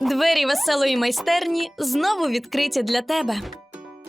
Двері веселої майстерні знову відкриті для тебе.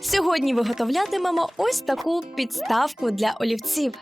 Сьогодні виготовлятимемо ось таку підставку для олівців.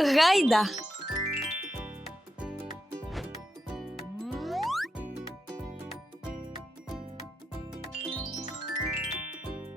Гайда!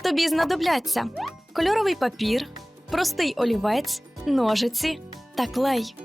Тобі знадобляться кольоровий папір, простий олівець, ножиці та клей.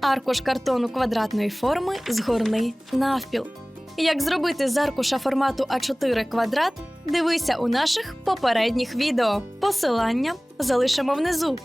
Аркуш картону квадратної форми згорни навпіл. Як зробити з аркуша формату А4 квадрат, дивися у наших попередніх відео. Посилання залишимо внизу.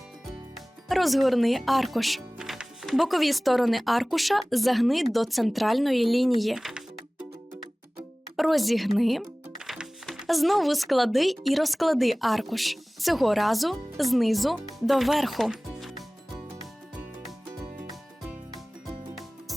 Розгорни аркуш. Бокові сторони аркуша загни до центральної лінії. Розігни. Знову склади і розклади аркуш. Цього разу знизу до верху.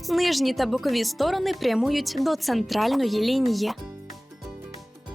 Нижні та бокові сторони прямують до центральної лінії.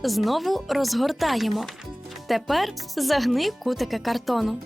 Знову розгортаємо. Тепер загни кутики картону.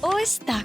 Ось так.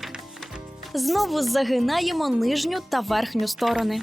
Знову загинаємо нижню та верхню сторони.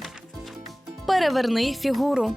Переверни фігуру.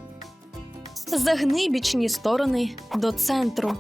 Загни бічні сторони до центру.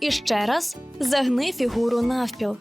І ще раз загни фігуру навпіл.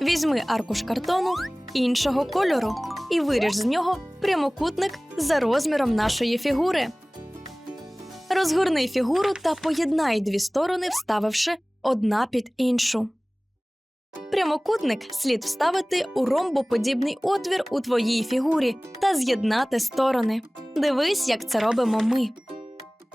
Візьми аркуш картону іншого кольору і виріж з нього прямокутник за розміром нашої фігури. Розгорни фігуру та поєднай дві сторони, вставивши одна під іншу. Прямокутник слід вставити у ромбоподібний отвір у твоїй фігурі та з'єднати сторони. Дивись, як це робимо ми.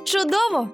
Чудово!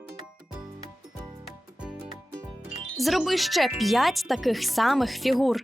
Зроби ще п'ять таких самих фігур.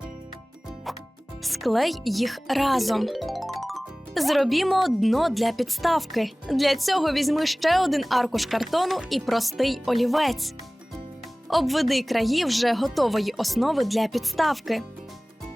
Склей їх разом. Зробімо дно для підставки. Для цього візьми ще один аркуш картону і простий олівець. Обведи краї вже готової основи для підставки.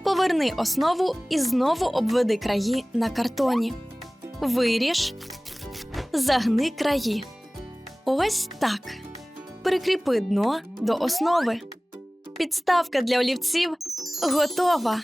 Поверни основу і знову обведи краї на картоні. Виріж, загни краї. Ось так. Прикріпи дно до основи. Підставка для олівців готова.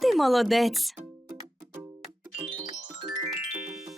Ти молодець.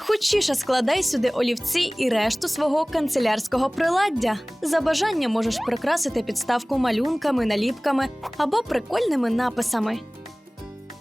Хочіше складай сюди олівці і решту свого канцелярського приладдя. За бажанням можеш прикрасити підставку малюнками, наліпками або прикольними написами.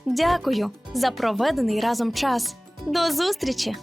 Дякую за проведений разом час. До зустрічі!